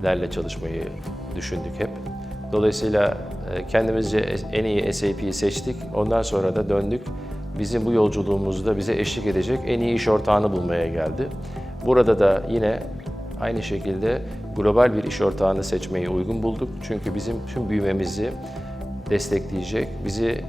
en iyilerle çalışmayı düşündük hep. Dolayısıyla e, kendimizce en iyi SAP'yi seçtik. Ondan sonra da döndük. Bizim bu yolculuğumuzda bize eşlik edecek en iyi iş ortağını bulmaya geldi. Burada da yine aynı şekilde global bir iş ortağını seçmeyi uygun bulduk. Çünkü bizim tüm büyümemizi destekleyecek, bizi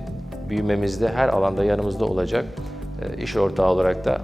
büyümemizde her alanda yanımızda olacak e, iş ortağı olarak da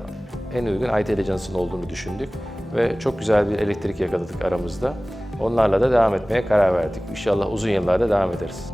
en uygun IT Agency'nin olduğunu düşündük ve çok güzel bir elektrik yakaladık aramızda. Onlarla da devam etmeye karar verdik. İnşallah uzun yıllarda devam ederiz.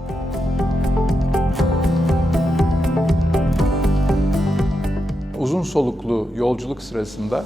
Uzun soluklu yolculuk sırasında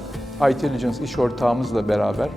iTelligence iş ortağımızla beraber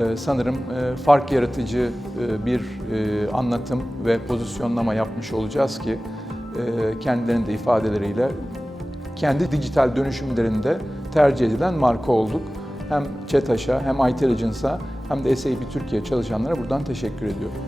e, sanırım e, fark yaratıcı e, bir anlatım ve pozisyonlama yapmış olacağız ki kendilerinin de ifadeleriyle kendi dijital dönüşümlerinde tercih edilen marka olduk. Hem ÇETAŞ'a hem iTelligence'a hem de SAP Türkiye çalışanlara buradan teşekkür ediyorum.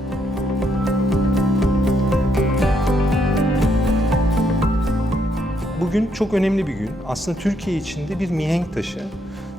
Bugün çok önemli bir gün. Aslında Türkiye içinde bir mihenk taşı.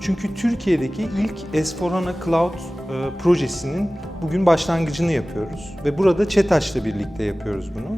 Çünkü Türkiye'deki ilk S4HANA Cloud e, projesinin bugün başlangıcını yapıyoruz. Ve burada ÇETAŞ'la birlikte yapıyoruz bunu.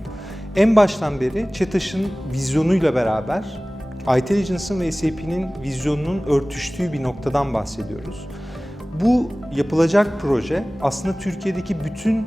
En baştan beri ÇETAŞ'ın vizyonuyla beraber iTelligence'ın ve SAP'nin vizyonunun örtüştüğü bir noktadan bahsediyoruz. Bu yapılacak proje aslında Türkiye'deki bütün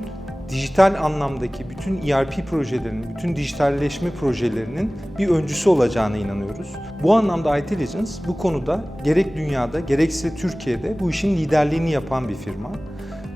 dijital anlamdaki bütün ERP projelerinin, bütün dijitalleşme projelerinin bir öncüsü olacağına inanıyoruz. Bu anlamda iTelligence bu konuda gerek dünyada gerekse Türkiye'de bu işin liderliğini yapan bir firma.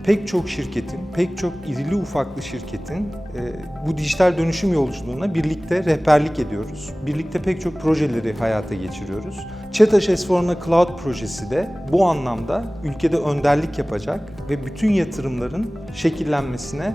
Pek çok şirketin, pek çok irili ufaklı şirketin e, bu dijital dönüşüm yolculuğuna birlikte rehberlik ediyoruz. Birlikte pek çok projeleri hayata geçiriyoruz. ÇETAŞ S4HANA Cloud projesi de bu anlamda ülkede önderlik yapacak ve bütün yatırımların şekillenmesine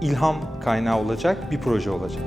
ilham kaynağı olacak bir proje olacak.